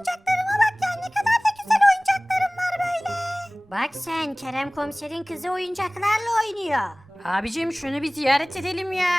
oyuncaklarıma bak ya ne kadar da güzel oyuncaklarım var böyle. Bak sen Kerem komiserin kızı oyuncaklarla oynuyor. Abicim şunu bir ziyaret edelim ya.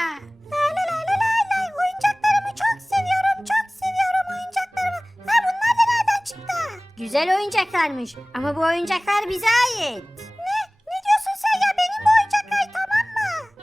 La la la la la la oyuncaklarımı çok seviyorum çok seviyorum oyuncaklarımı. Ha bunlar da nereden çıktı? Güzel oyuncaklarmış ama bu oyuncaklar bize ait.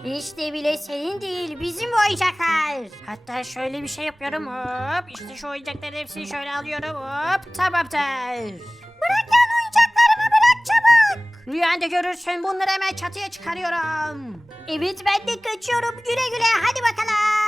De bile senin değil bizim oyuncaklar. Hatta şöyle bir şey yapıyorum hop işte şu oyuncakların hepsini şöyle alıyorum hop tamamdır. Bırak yani oyuncaklarımı bırak çabuk. Rüyanda görürsün bunları hemen çatıya çıkarıyorum. Evet ben de kaçıyorum güle güle hadi bakalım.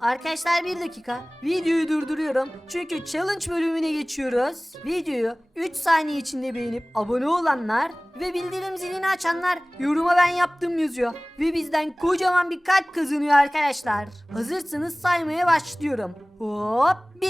Arkadaşlar bir dakika. Videoyu durduruyorum. Çünkü challenge bölümüne geçiyoruz. Videoyu 3 saniye içinde beğenip abone olanlar ve bildirim zilini açanlar yoruma ben yaptım yazıyor. Ve bizden kocaman bir kalp kazanıyor arkadaşlar. Hazırsanız saymaya başlıyorum. Hop 1,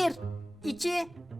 2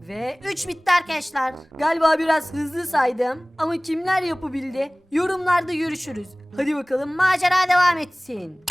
ve 3 bitti arkadaşlar. Galiba biraz hızlı saydım ama kimler yapabildi? Yorumlarda görüşürüz. Hadi bakalım macera devam etsin.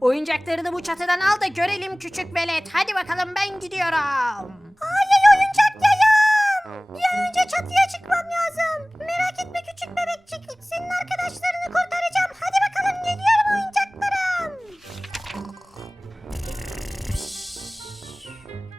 Oyuncakları da bu çatıdan al da görelim küçük velet. Hadi bakalım ben gidiyorum. Hayır oyuncak yayım. Bir an önce çatıya çıkmam lazım. Merak etme küçük bebekçik. Senin arkadaşlarını kurtaracağım. Hadi bakalım geliyorum oyuncaklarım.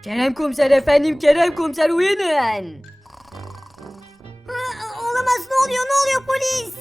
Kerem komiser efendim Kerem komiser uyanın. Ha, olamaz ne oluyor ne oluyor polis?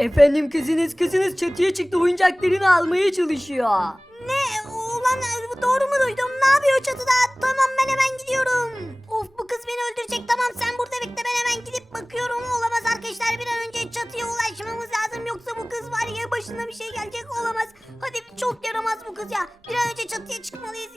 Efendim kızınız kızınız çatıya çıktı oyuncaklarını almaya çalışıyor. Ne? Ulan e, doğru mu duydum? Ne yapıyor çatıda? Tamam ben hemen gidiyorum. Of bu kız beni öldürecek. Tamam sen burada bekle ben hemen gidip bakıyorum. Olamaz arkadaşlar bir an önce çatıya ulaşmamız lazım. Yoksa bu kız var ya başına bir şey gelecek olamaz. Hadi çok yaramaz bu kız ya. Bir an önce çatıya çıkmalıyız.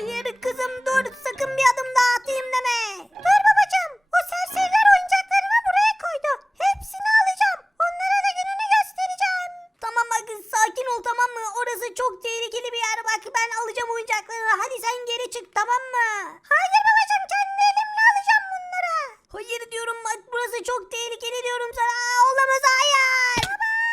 Hayır kızım dur. Sakın bir adım daha atayım deme. Dur babacığım. O serseriler oyuncaklarımı buraya koydu. Hepsini alacağım. Onlara da gününü göstereceğim. Tamam bak sakin ol tamam mı? Orası çok tehlikeli bir yer bak. Ben alacağım oyuncaklarını. Hadi sen geri çık tamam mı? Hayır babacığım kendi elimle alacağım bunları. Hayır diyorum bak burası çok tehlikeli diyorum sana. Aa, olamaz hayır.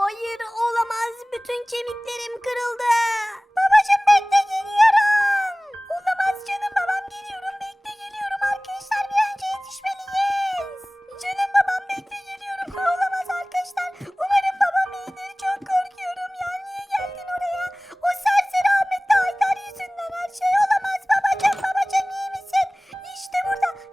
Hayır olamaz. Bütün kemiklerim kırıldı.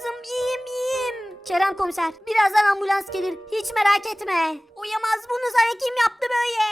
Kızım. İyiyim iyiyim. Kerem komiser birazdan ambulans gelir. Hiç merak etme. Uyamaz bunu sana kim yaptı böyle?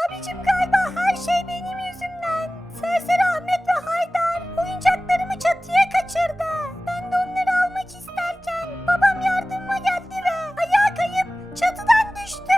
Abicim galiba her şey benim yüzümden. Serseri Ahmet ve Haydar oyuncaklarımı çatıya kaçırdı. Ben de onları almak isterken babam yardıma geldi ve ayağa kayıp çatıdan düştü.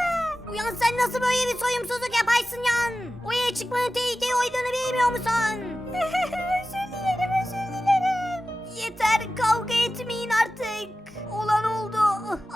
Uyan sen nasıl böyle bir soyumsuzluk yaparsın yan? Oraya çıkmanın tehlikeli olduğunu bilmiyor musun? özür dilerim özür dilerim. Yeter kavga artık. Olan oldu.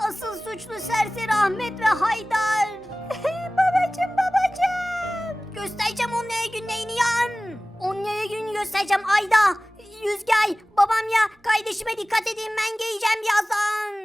Asıl suçlu serseri Ahmet ve Haydar. babacım babacım. Göstereceğim onlara günlerini yan. Onlara gün göstereceğim Ayda. Yüzgay babam ya kardeşime dikkat edin ben geleceğim birazdan.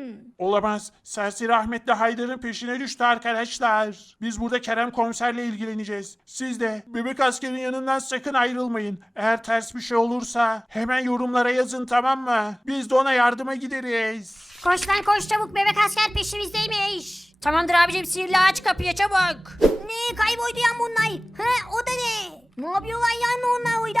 Olamaz. Serseri Ahmet'le Haydar'ın peşine düştü arkadaşlar. Biz burada Kerem komiserle ilgileneceğiz. Siz de bebek askerin yanından sakın ayrılmayın. Eğer ters bir şey olursa hemen yorumlara yazın tamam mı? Biz de ona yardıma gideriz. Koş lan koş çabuk bebek asker peşimizdeymiş. Tamamdır abicim sihirli aç kapıyı çabuk. Ne kayboldu yan bunlar? He o da ne? Ne yapıyorlar yani onlar oyda?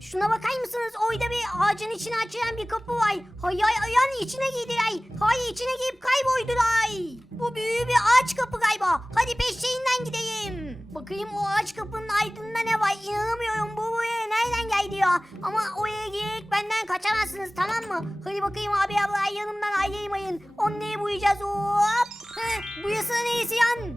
Şuna bakar mısınız? Oyda bir ağacın içine açılan bir kapı var. Hay hay ayağın içine girdiler. Hay içine girip kayboldular. Bu büyük bir ağaç kapı galiba. Hadi peşinden gideyim. Bakayım o ağaç kapının ardında ne var? İnanamıyorum bu buraya nereden geldi ya? Ama oraya girerek benden kaçamazsınız tamam mı? Hadi bakayım abi abla yanımdan ayrılmayın. Onları buyacağız hop. He, bu yasa neresi yan?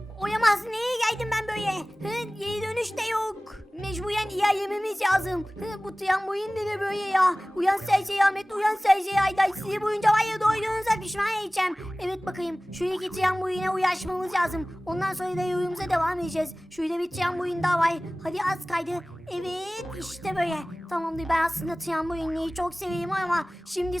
Oyamaz neye geldim ben böyle? He, geri dönüş de yok. Mecburen iyi yememiz lazım. He, bu tıyan boyun ne böyle ya? Uyan Serseri Ahmet, uyan Serseri Haydar. Sizi boyunca var ya doyduğunuza pişman edeceğim. Evet bakayım. Şu iki tramboline ulaşmamız lazım. Ondan sonra da yolumuza devam edeceğiz. Şöyle bir trambolin daha var. Hadi az kaydı. Evet işte böyle. Tamamdır ben aslında trambolinleri çok severim ama şimdi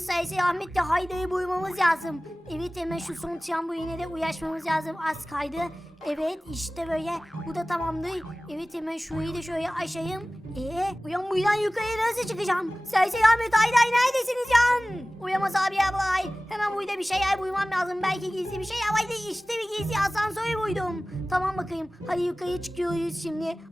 sayısı Ahmet'le Hayda'yı bulmamız lazım. Evet hemen şu son tramboline de ulaşmamız lazım. Az kaydı. Evet işte böyle. Bu da tamamdır. Evet hemen şurayı da şöyle aşayım. Ee, uyan buradan yukarıya nasıl çıkacağım? Sayısı Ahmet Hayda neredesiniz yan? Uyamaz abi ablay. Hemen burada bir şeyler buymam lazım. Belki gizli bir şey vardı. İşte bir gizli asansör buydum. Tamam bakayım. Hadi yukarı çıkıyoruz şimdi.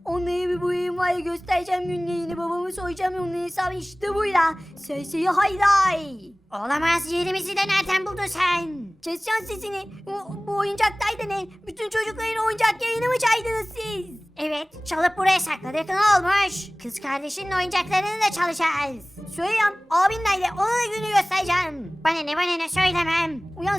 Onları bir buyurun var ya göstereceğim günlerini. Babamı soyacağım onun hesabı işte buyla. Sesini hayday. Olamaz yerimizi de nereden buldun sen? Keseceğim sesini. Bu, bu oyuncaktaydı ne? Bütün çocukların oyuncak yayını mı çaydınız siz? Evet çalıp buraya sakladık ne olmuş? Kız kardeşinin oyuncaklarını da çalacağız. Söyleyen abin nerede? Ona da günü göstereceğim. Bana ne bana ne söylemem. Uyan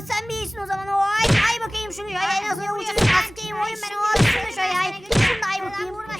sen bilirsin o zaman o ay. Ay bakayım şunu ya. Ay, nasıl sen? Askeyim oyun ben o şimdi şunu şöyle ay. Şunu da ay bakayım. Evet vurma,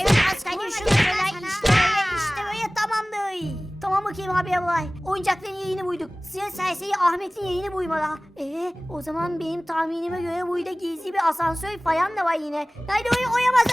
şunu şöyle ay. İşte böyle işte böyle tamamdır. Tamam bakayım abi ablay. Oyuncakların yayını buyduk. Siyah serseri Ahmet'in yayını buymada. Ee o zaman benim tahminime göre burada gizli bir asansör falan da var yine. Nerede o oyamaz?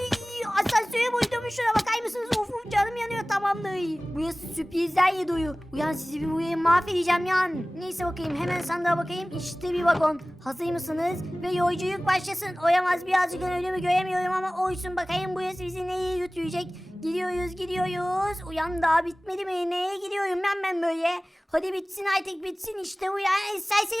Asansörü buydum. Şuna bakar mısınız? Uf canım yanıyor tamamdır. Burası sürprizler ya doyu. Uyan sizi bir buraya mahvedeceğim yan. Neyse bakayım hemen sandığa bakayım. İşte bir vagon. Hazır mısınız? Ve yolculuk başlasın. Oyamaz birazcık önümü göremiyorum ama oysun bakayım burası bizi neye götürecek. Gidiyoruz gidiyoruz. Uyan daha bitmedi mi? Neye gidiyorum ben ben böyle? Hadi bitsin artık bitsin işte uyan. Serseri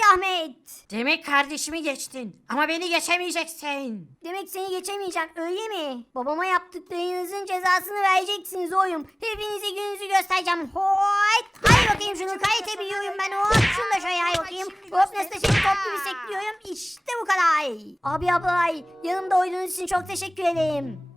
Ahmet. Demek kardeşimi geçtin ama beni geçemeyeceksin. Demek seni geçemeyeceğim öyle mi? Babama yaptıklarınızın cezasını vereceksiniz oğlum. Hepinize gününüzü göstereceğim. Hoyt. Hay bakayım şunu kayıtabiliyorum ben hop. Şunu da şöyle hay bakayım. Hop nasıl da şimdi top gibi sekliyorum. İşte bu kadar. Abi ablay yanımda olduğunuz için çok teşekkür ederim.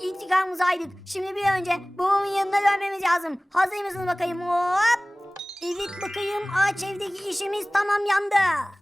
İntikamımızı aydık. Şimdi bir an önce babamın yanına dönmemiz lazım. Hazır mısınız bakayım hop. Evet bakayım ağaç evdeki işimiz tamam yandı.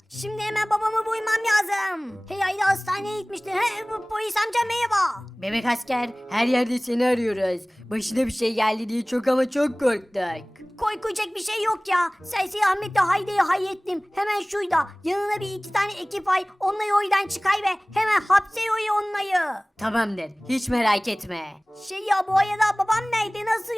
Şimdi hemen babamı bulmam lazım. Hey haydi hastaneye gitmişti. He, bu polis amca merhaba. Bebek asker her yerde seni arıyoruz. Başına bir şey geldi diye çok ama çok korktuk. Korkacak bir şey yok ya. Serseri Ahmet'le Haydi'yi hayettim. Hemen şurada. Yanına bir iki tane ekip ay. Onları oydan çıkar ve hemen hapse yoyu onları. Tamamdır hiç merak etme. Şey ya bu arada babam nerede? Nasıl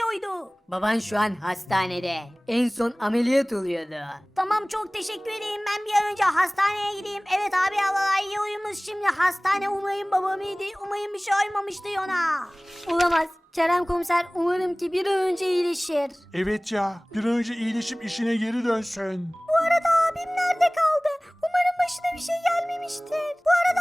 yoydu? Baban şu an hastanede. En son ameliyat oluyordu. Tamam çok teşekkür ederim. Ben bir an önce hastaneye gideyim. Evet abi Allah iyi uyumuş şimdi hastane. Umarım babam iyiydi. Umarım bir şey olmamıştı ona. Olamaz. Kerem komiser umarım ki bir an önce iyileşir. Evet ya bir an önce iyileşip işine geri dönsün. Bu arada abim nerede kaldı? Umarım başına bir şey gelmemiştir. Bu arada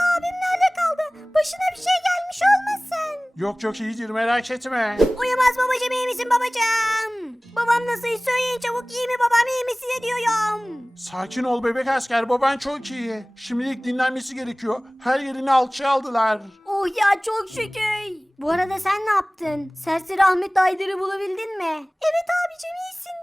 Yok yok iyidir merak etme. Uyumaz babacım iyi misin babacım? Babam nasıl söyleyin çabuk iyi mi babam iyi mi size diyorum. Sakin ol bebek asker baban çok iyi. Şimdilik dinlenmesi gerekiyor. Her yerini alçı aldılar. Oh ya çok şükür. Bu arada sen ne yaptın? Serseri Ahmet Aydar'ı bulabildin mi? Evet abicim iyisin?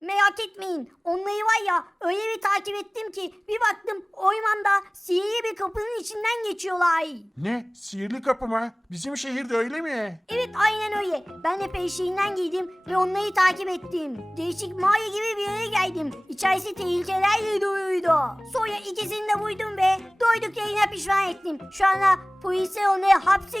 Merak etmeyin. Onları var ya öyle bir takip ettim ki bir baktım ormanda sihirli bir kapının içinden geçiyorlar. Ne? Sihirli kapı mı? Bizim şehirde öyle mi? Evet aynen öyle. Ben de peşinden giydim ve onları takip ettim. Değişik mağara gibi bir yere geldim. İçerisi tehlikelerle doluydu. Sonra ikisini de buydum ve doyduk yayına pişman ettim. Şu anda polise onu hapse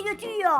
götürüyor.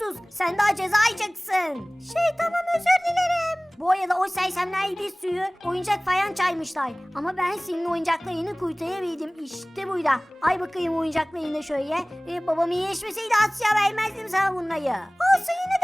Sus. Sen daha ceza yiyeceksin. Şey tamam özür dilerim. Bu arada o sersemler bir sürü oyuncak falan çaymışlar. Ama ben senin oyuncaklarını kurtarabildim. İşte buydu. Ay bakayım oyuncaklarını şöyle. E, babam iyileşmeseydi Asya vermezdim sana bunları. Olsun yine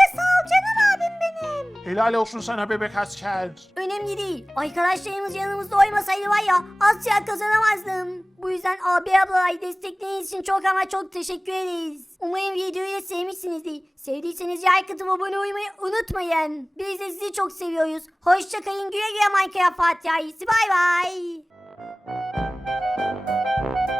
Helal olsun sana bebek asker. Önemli değil. Arkadaşlarımız yanımızda olmasaydı var ya asla kazanamazdım. Bu yüzden abi ablayı desteklediğiniz için çok ama çok teşekkür ederiz. Umarım videoyu da sevmişsinizdir. Sevdiyseniz like atıp abone olmayı unutmayın. Biz de sizi çok seviyoruz. Hoşçakalın güle güle Minecraft Fatih ailesi. Bay bay.